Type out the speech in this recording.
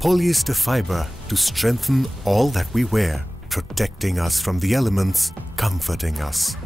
polyester fiber to strengthen all that we wear, protecting us from the elements, comforting us.